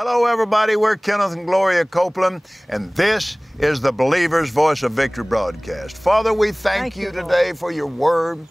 Hello, everybody. We're Kenneth and Gloria Copeland, and this is the Believer's Voice of Victory broadcast. Father, we thank, Thank you Lord. today for your word.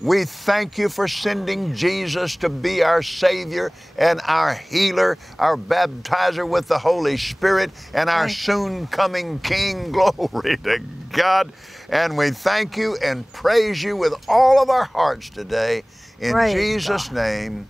We thank you for sending Jesus to be our Savior and our healer, our baptizer with the Holy Spirit, and our Thank soon coming King. Glory to God. And we thank you and praise you with all of our hearts today. In Praise Jesus' God. name,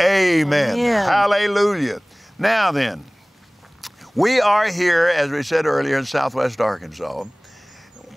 amen. Amen. Hallelujah. Now then, we are here, as we said earlier, in southwest Arkansas.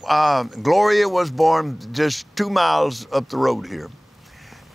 Um, Gloria was born just two miles up the road here.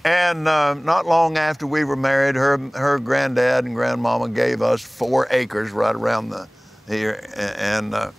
And uh, not long after we were married, her, her granddad and grandmama gave us four acres right around the here. And, uh,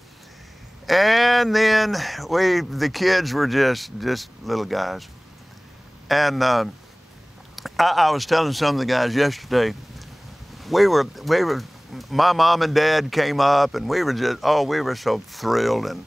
and then we, the kids were just, just little guys. And um, I, I was telling some of the guys yesterday, we were we were my mom and dad came up and we were just oh we were so thrilled and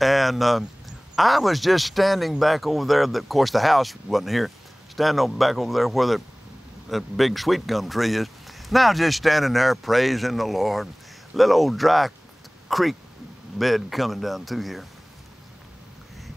and um, I was just standing back over there. The, of course, the house wasn't here. Standing back over there where the, the big sweet gum tree is. Now just standing there praising the Lord. Little old dry creek bed coming down through here.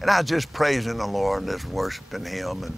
And I was just praising the Lord and just worshiping Him. And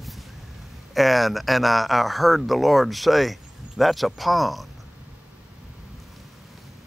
and and I, I heard the Lord say, "That's a pond."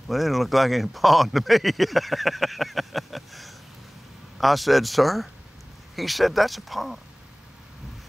Well, it didn't look like any pond to me. I said, "Sir," he said, "That's a pond."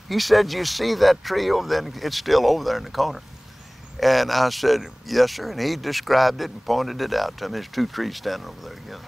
He said, "You see that tree over there? It's still over there in the corner." And I said, "Yes, sir." And he described it and pointed it out to me. There's two trees standing over there again.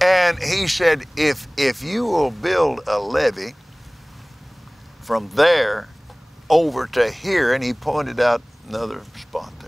And he said, "If if you will build a levee." from there over to here, and he pointed out another spot there.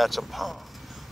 That's a pond.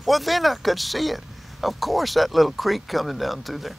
Well, then I could see it. Of course, that little creek coming down through there.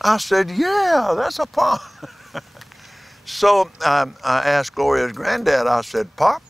I said, Yeah, that's a pond. so um, I asked Gloria's granddad, I said, Pop,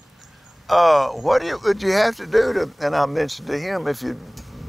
uh, what do you, would you have to do to, and I mentioned to him if you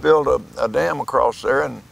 build a, a dam across there and,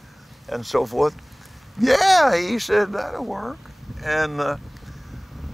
and so forth. Yeah, he said, that'll work. And uh,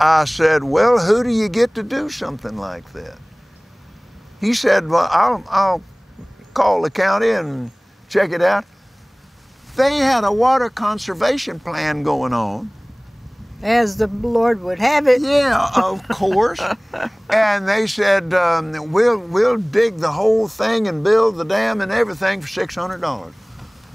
I said, Well, who do you get to do something like that? He said, Well, I'll, I'll call the county and check it out. They had a water conservation plan going on. As the Lord would have it. Yeah, of course. and they said, um, we'll, we'll dig the whole thing and build the dam and everything for $600.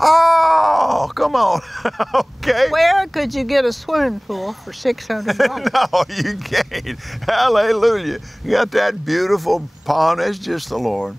Oh, come on. okay. Where could you get a swimming pool for six hundred dollars? No, you can't. Hallelujah. You got that beautiful pond. It's just the Lord.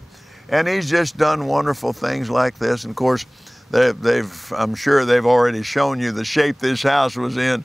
And He's just done wonderful things like this. And of course, they, they've, I'm sure they've already shown you the shape this house was in.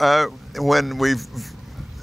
Uh, when we've,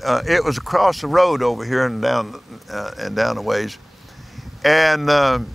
uh, it was across the road over here and down, uh, and down a ways. And um,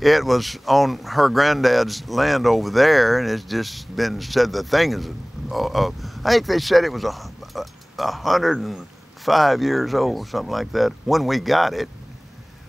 it was on her granddad's land over there, and it's just been said the thing is, uh, uh, I think they said it was a, a, a hundred and five years old, something like that, when we got it.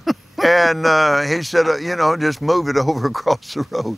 and uh, he said, uh, you know, just move it over across the road.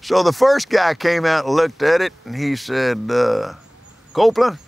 So the first guy came out and looked at it, and he said, uh, Copeland,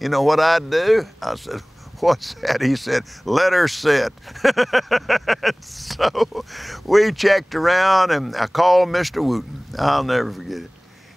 you know what I'd do? I said, What's that? He said, Let her sit. so we checked around and I called Mr. Wooten. I'll never forget it.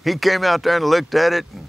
He came out there and looked at it and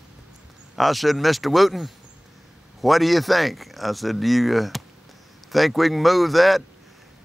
I said, Mr. Wooten, what do you think? I said, Do you uh, think we can move that?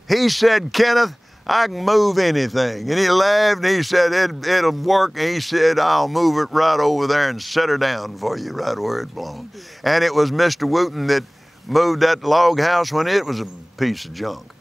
He said, Kenneth, I can move anything. And he laughed and he said, it, It'll work. And he said, I'll move it right over there and set her down for you right where it belongs. And it was Mr. Wooten that moved that log house when it was a piece of junk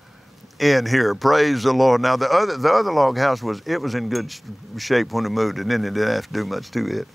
in here. Praise the Lord. Now the other the other log house was it was in good shape when it moved, and then it didn't have to do much to it.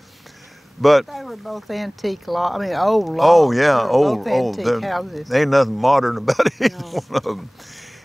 But They were both antique log. I mean, old logs. oh yeah, They old both old. houses. Ain't nothing modern about either No. one of them.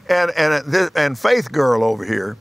And and uh, this, and Faith Girl over here,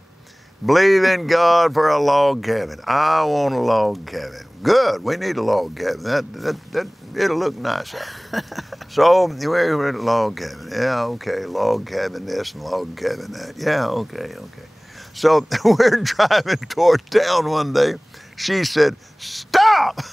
believe in God for a log cabin. I want a log cabin. Good. We need a log cabin. That that, that it'll look nice out here. so we were at a log cabin. Yeah, okay. Log cabin this and log cabin that. Yeah, okay, okay. So we're driving toward town one day. She said, "Stop."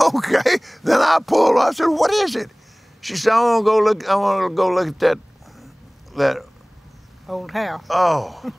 Okay. Then I pulled. I said, "What is it?" She said, "I want to go look. I want to go look at that that Old house. oh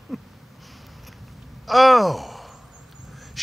oh.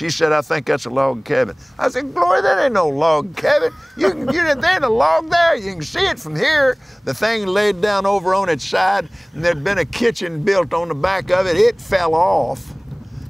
She said, I think that's a log cabin. I said, Gloria, that ain't no log cabin. You can, you, there's a log there. You can see it from here. The thing laid down over on its side, and there'd been a kitchen built on the back of it. It fell off,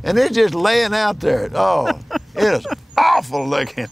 and it's just laying out there. Oh, it is awful looking.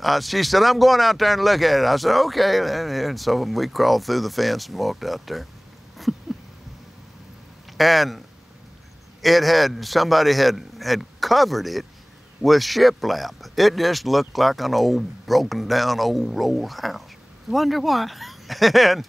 Uh, she said, I'm going out there and look at it. I said, okay. And so we crawled through the fence and walked out there. and it had, somebody had, had covered it with shiplap. It just looked like an old, broken down old, old house. Wonder why. and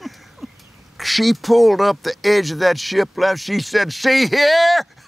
she pulled up the edge of that shiplap. She said, see here?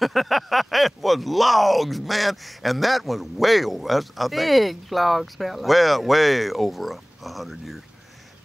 it was logs, man. And that was way over, I think. Big logs about like well, that. way over a, a hundred years.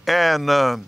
And um,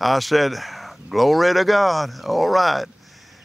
I said, glory to God, all right.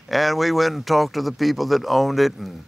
And we went and talked to the people that owned it, and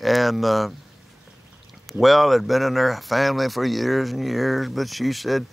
and uh, well, it had been in their family for years and years. But she said,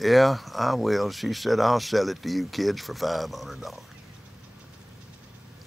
"Yeah, I will." She said, "I'll sell it to you kids for five hundred dollars."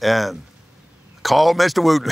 And called Mr. Wooten.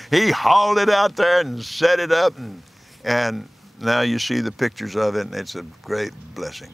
he hauled it out there and set it up, and and now you see the pictures of it, and it's a great blessing.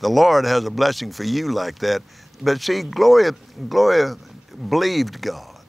The Lord has a blessing for you like that. But see, Gloria, Gloria believed God,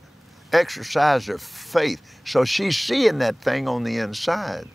exercised her faith. So she's seeing that thing on the inside.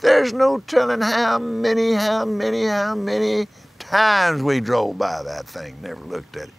There's no telling how many, how many, how many times we drove by that thing, never looked at it.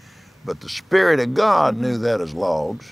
But the Spirit of God knew mm-hmm. that as logs.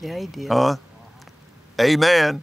Yeah, he did. Huh? Amen.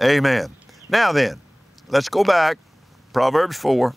Amen. Now then, let's go back. Proverbs 4.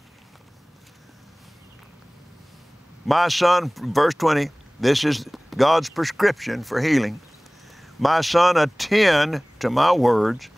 My son, verse 20, this is God's prescription for healing. My son, attend to my words,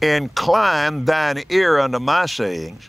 incline thine ear unto my sayings,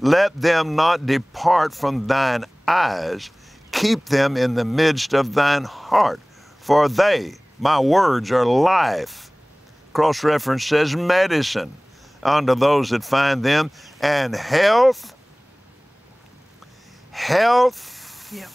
let them not depart from thine eyes, keep them in the midst of thine heart, for they, my words, are life. Cross reference says medicine unto those that find them, and health, health Yep.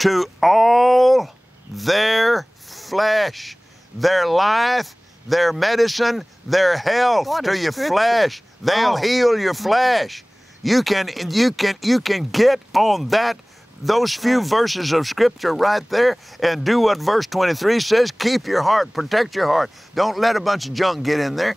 to all their flesh, their life, their medicine, their health what to your scripture. flesh. They'll Oh. heal your mm-hmm. flesh. You can you can you can get on that those few verses of scripture right there and do what verse 23 says keep your heart protect your heart don't let a bunch of junk get in there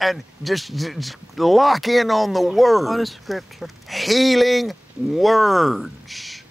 and just, just lock in on the word What a scripture. healing words.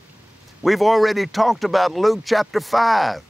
We've already talked about Luke chapter 5.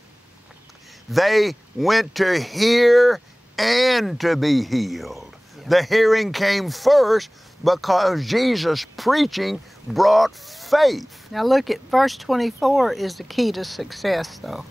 They went to hear and to be healed. The hearing came first because Jesus' preaching brought faith. Now look at verse 24 is the key to success, though.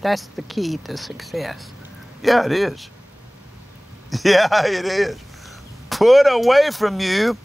That's the key to success. Yeah, it is. Yeah, it is. Put away from you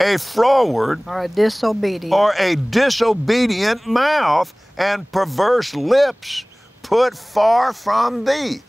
a froward Or a disobedient. or a disobedient mouth and perverse lips put far from thee.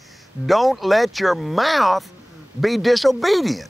Don't let your mouth be disobedient.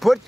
Put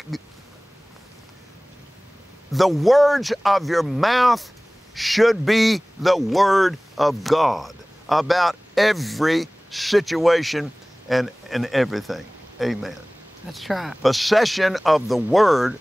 the words of your mouth should be the word of God about every situation and, and everything. Amen. That's right. Possession of the word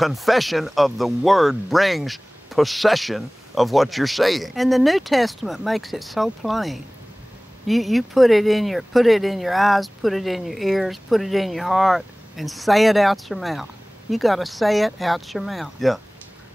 confession of the word brings possession of what you're saying. And the New Testament makes it so plain. You you put it in your put it in your eyes, put it in your ears, put it in your heart, and say it out your mouth. You got to say it out your mouth. Yeah.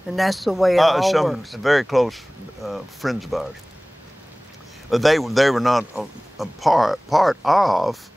And that's the way it Uh, all some works. very close uh, friends of ours. Uh, They they were not a, a part part of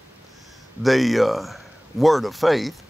the uh, word of faith,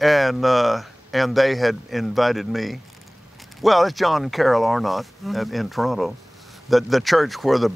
and uh, and they had invited me. Well, it's John and Carol Arnott uh, in Toronto, the the church where the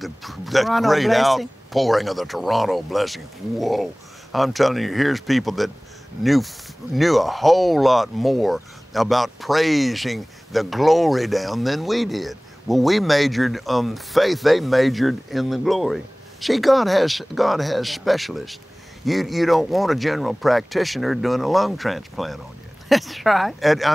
the that Toronto great Blessing. outpouring of the Toronto blessing. Whoa! I'm telling you, here's people that knew knew a whole lot more about praising the glory down than we did. Well, we majored on faith; they majored in the glory. See, God has God has specialists. You you don't want a general practitioner doing a lung transplant on you. That's right. And, I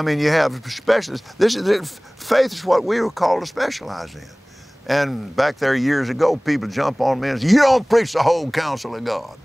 mean, you have specialists. This is faith is what we were called to specialize in. And back there years ago, people jump on me and say, "You don't preach the whole counsel of God."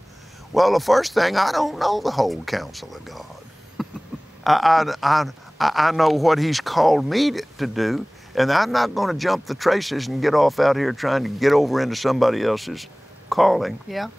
Well, the first thing, I don't know the whole counsel of God. I, I, I, I know what He's called me to, to do, and I'm not going to jump the traces and get off out here trying to get over into somebody else's calling. Yeah.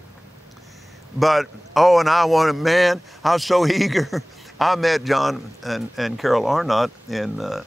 But oh, and I wanted, man, I was so eager. I met John and, and Carol Arnott in uh,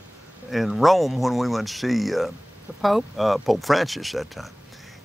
in Rome when we went to see uh, The Pope. uh, Pope Francis that time,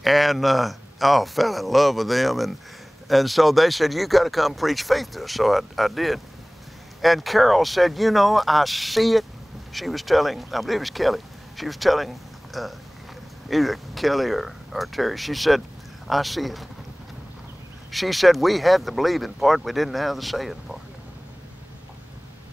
and uh, oh, fell in love with them, and and so they said You've got to come preach faith to us. So I, I did, and Carol said, you know, I see it. She was telling, I believe it was Kelly. She was telling uh, either Kelly or, or Terry. She said, I see it. She said we had the believing part, we didn't have the saying part.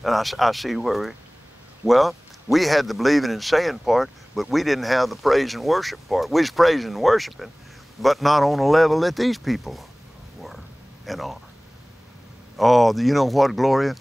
And I see where we, well, we had the believing and saying part, but we didn't have the praise and worship part. We was praising and worshiping, but not on a level that these people were and are. Oh, you know what, Gloria?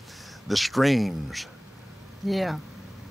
The streams Yeah.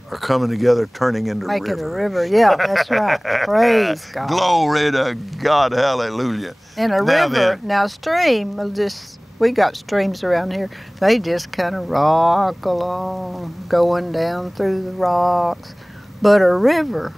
are coming together, turning into Make it a river. river. Yeah, that's right. Praise God. Glory to God, hallelujah. And a Now river, then. now stream will just, we got streams around here. They just kind of rock along, going down through the rocks. But a river,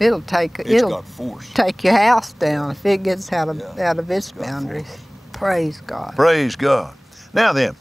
it'll take, It's it'll got force. take your house down if it gets out of, Yeah, out of its got boundaries. force. Praise God. Praise God. Now then,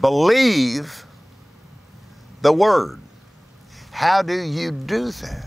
believe the word. How do you do that?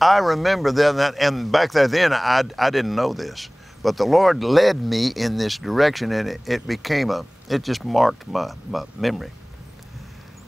I remember then that, and back there then, I, I didn't know this, but the Lord led me in this direction, and it, it became a, it just marked my, my memory.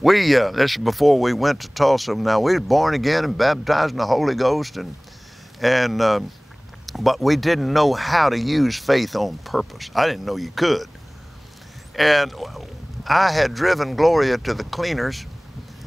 We, uh, this is before we went to Tulsa. Now we were born again and baptized in the Holy Ghost, and and um, but we didn't know how to use faith on purpose. I didn't know you could. And I had driven Gloria to the cleaners,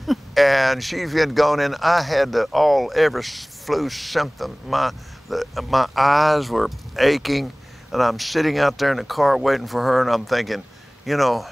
and she had gone in. I had the all ever flu symptom. My the, my eyes were aching, and I'm sitting out there in the car waiting for her, and I'm thinking, you know,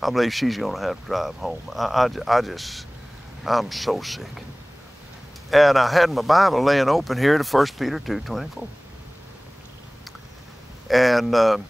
I believe she's going to have to drive home. I, I, I just, I'm so sick. And I had my Bible laying open here to 1 Peter 2.24. And um,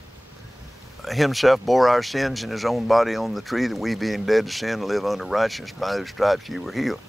himself bore our sins in his own body on the tree, that we being dead to sin live under righteousness, by whose stripes you were healed.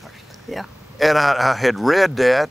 Yeah. And I, I had read that,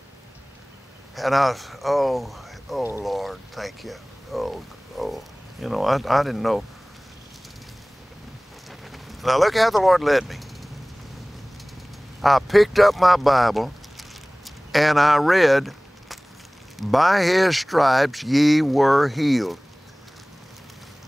and I was, oh, oh Lord, thank you. Oh, oh, you know, I, I didn't know. Now look how the Lord led me. I picked up my Bible and I read, By his stripes ye were healed.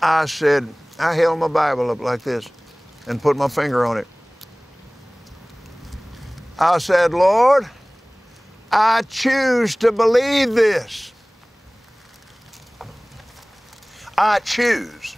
I said, I held my Bible up like this and put my finger on it. I said, Lord, I choose to believe this. I choose.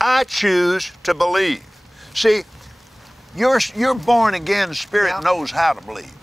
I choose to believe. See, your, your born again spirit Yeah. knows how to believe.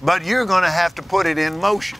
But you're going to have to put it in motion.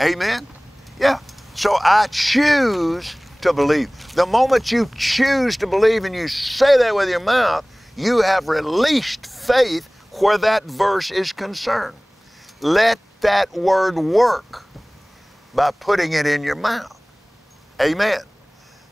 Amen? Yeah. So I choose to believe. The moment you choose to believe and you say that with your mouth, you have released faith where that verse is concerned. Let that word work by putting it in your mouth. Amen.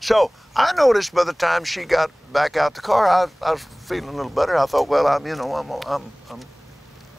So I noticed by the time she got back out the car, I, I was feeling a little better. I thought, well, I'm, you know, I'm, I'm, I'm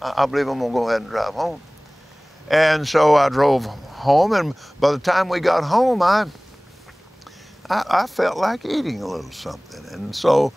I believe I'm gonna go ahead and drive home. And so I drove home, and by the time we got home, I, I, I felt like eating a little something. And so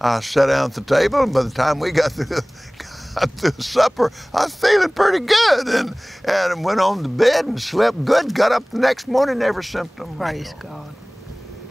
I sat down at the table, and by the time we got through, got through supper, I was feeling pretty good, and and went on to bed and slept good. Got up the next morning, every symptom. Praise. God.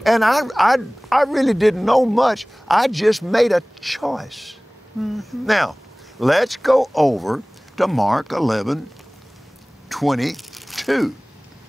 And I, I, I really didn't know much. I just made a choice. Mm-hmm. Now, let's go over to Mark 11, 22.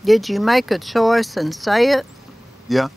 Did you make a choice and say it? Yeah,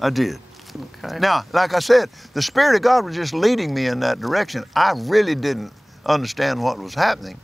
I did. Okay. Now, like I said, the Spirit of God was just leading me in that direction. I really didn't understand what was happening.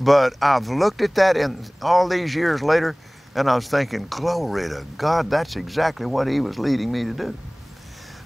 But I've looked at that, and all these years later, And I was thinking, glory to God, that's exactly what he was leading me to do.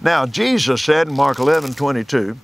Now, Jesus said in Mark 11 22,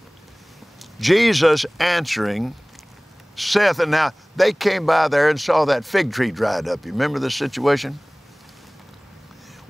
Jesus answering saith, and now they came by there and saw that fig tree dried up. You remember the situation?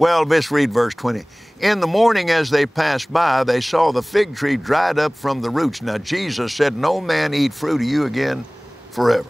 Well, let's read verse 20. In the morning, as they passed by, they saw the fig tree dried up from the roots. Now, Jesus said, No man eat fruit of you again forever.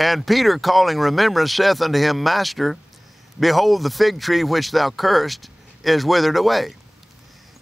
And Peter, calling remembrance, saith unto him, Master, behold, the fig tree which thou cursed is withered away.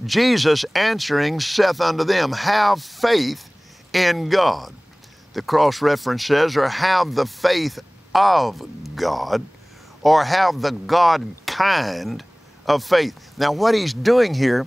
Jesus answering saith unto them, Have faith in God. The cross reference says, or have the faith of God, or have the God kind of faith. Now, what he's doing here,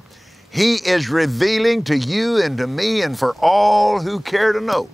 he is revealing to you and to me and for all who care to know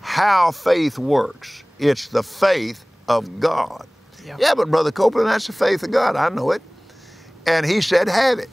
how faith works. It's the faith of God. Yeah, yeah but Brother Copeland, that's the faith of God. I know it. And he said, have it.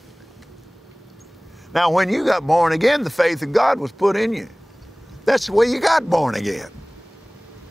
Now, when you got born again, the faith of God was put in you. That's the way you got born again.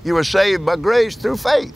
You were saved by grace through faith.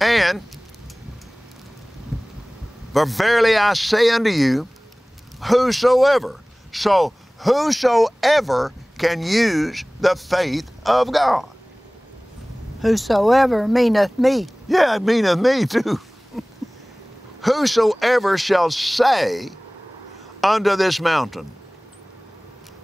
And, for verily I say unto you, whosoever. So, whosoever can use the faith of God. Whosoever meaneth me. Yeah, it meaneth me too. Whosoever shall say unto this mountain,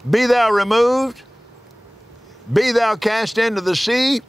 Be thou removed, be thou cast into the sea,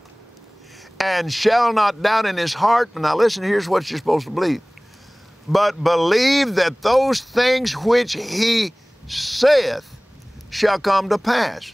and shall not doubt in his heart. Now listen, here's what you're supposed to believe. But believe that those things which he saith shall come to pass.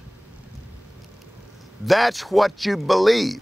That's what you believe.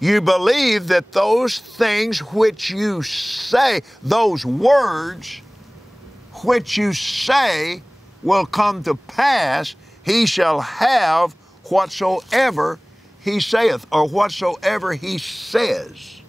You believe that those things which you say, those words which you say will come to pass, he shall have whatsoever he saith, or whatsoever he says.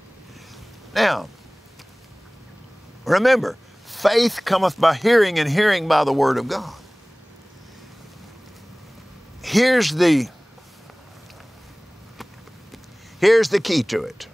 Now, remember, faith cometh by hearing, and hearing by the word of God. Here's the Here's the key to it.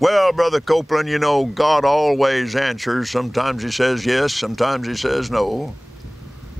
Well, Brother Copeland, you know, God always answers. Sometimes He says yes, sometimes He says no.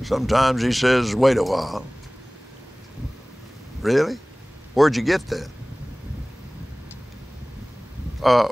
Sometimes He says, wait a while. Really? Where'd you get that? Uh,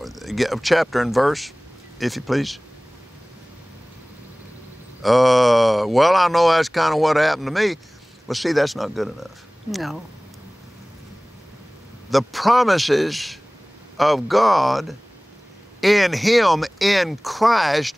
chapter and verse, if you please. Uh, well, I know that's kind of what happened to me. Well, see, that's not good enough. No. The promises of God in Him, in Christ,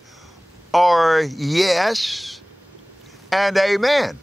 are yes and amen.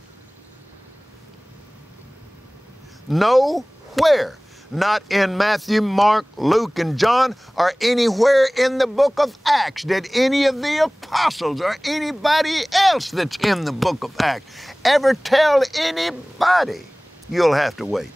Nowhere not in Matthew, Mark, Luke, and John, or anywhere in the book of Acts did any of the apostles or anybody else that's in the book of Acts ever tell anybody you'll have to wait.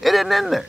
It isn't in there.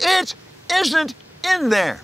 It isn't in there.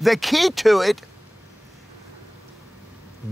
The key to it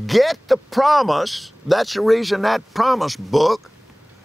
get the promise. That's the reason that promise book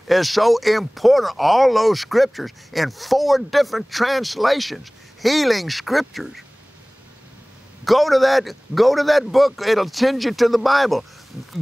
is so important. All those scriptures in four different translations, healing scriptures. Go to that, go to that book, it'll send you to the Bible.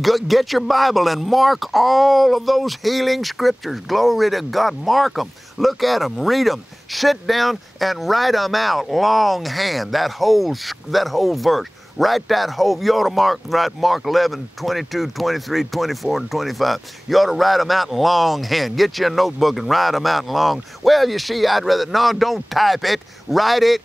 Get your Bible and mark all of those healing scriptures. Glory to God. Mark them. Look at them. Read them. Sit down and write them out longhand, that whole, that whole verse. Write that whole, you ought to mark, write Mark 11, 22, 23, 24, and 25. You ought to write them out in longhand. Get you a notebook and write them out in long. Well, you see, I'd rather, no, don't type it. Write it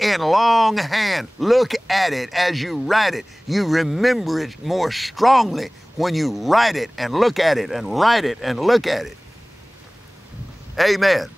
in longhand. Look at it as you write it. You remember it more strongly when you write it and look at it and write it and look at it. Amen.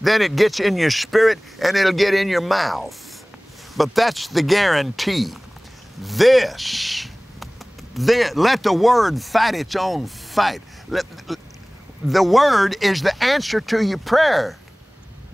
Then it gets in your spirit and it'll get in your mouth. But that's the guarantee. This, this, let the word fight its own fight. Let, the word is the answer to your prayer.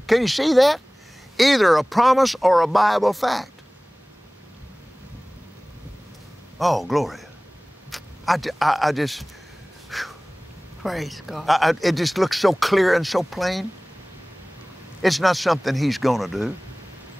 Can you see that? Either a promise or a Bible fact. Oh, glory. I, I, I just, Praise God. I, I, it just looks so clear and so plain. It's not something he's going to do.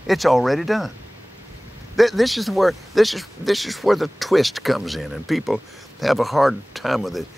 It's already done. Th- This is where this is this is where the twist comes in, and people have a hard time with it.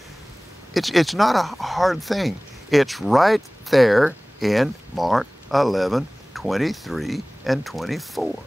It's it's not a hard thing. It's right there in Mark 11, 23 and 24.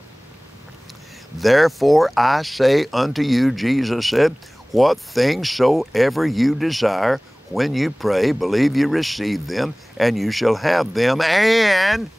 Therefore I say unto you, Jesus said, what things soever you desire when you pray, believe you receive them, and you shall have them. And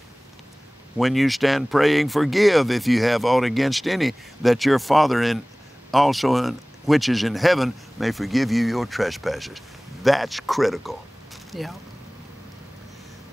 when you stand praying, forgive if you have aught against any, that your Father in also in, which is in heaven may forgive you your trespasses. That's critical. Yeah.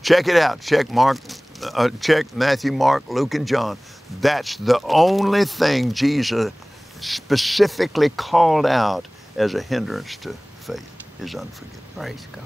Check it out. Check Mark, uh, check Matthew, Mark, Luke, and John. That's the only thing Jesus specifically called out as a hindrance to faith is unforgiveness. Praise God.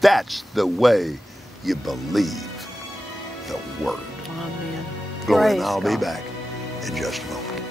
That's the way you believe the word. Amen. Glory, Praise and I'll be back in just a moment.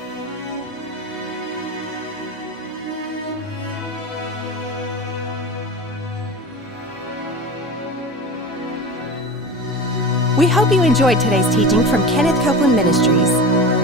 We hope you enjoyed today's teaching from Kenneth Copeland Ministries.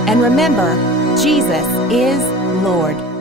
And remember, Jesus is Lord.